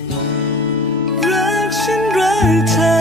รักฉันรักเธอ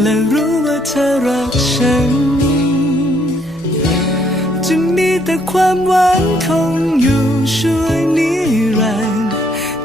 และรู้ว่าเธอรักฉัน จะมีแต่ความหวานคงอยู่ช่วยนิรันดร์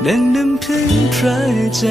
ดังน้ำพึ่งพระใจ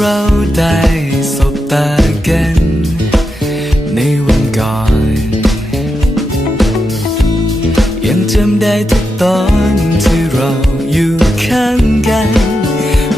เราได้สบตากัน ในวันก่อน ยังจำได้ทุกตอนที่เราอยู่ข้างกัน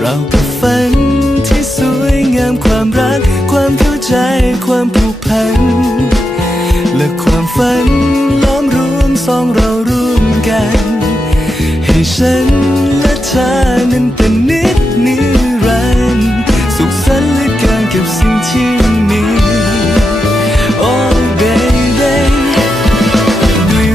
เราก็ฝันที่สวยงามความรัก ความเข้าใจความผูกพัน และความฝันล้อมรวมสองเราร่วมกัน ให้ฉัน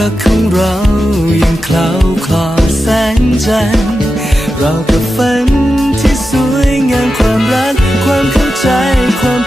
รักของเรายังเคล้าคลอแสงจันทร์เรากับฝันที่สวยงามความรัก ความเข้าใจความ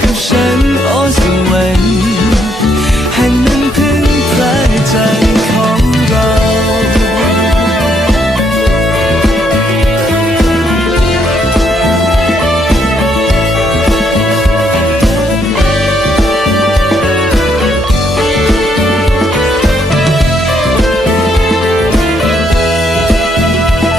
เธ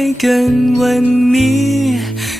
ให้กันวันนี้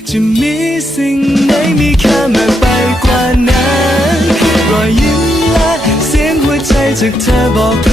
จะมีสิ่งไหนมีค่ามากไปกว่านั้น รอยยิ้มและเสียงหัวใจจากเธอบอก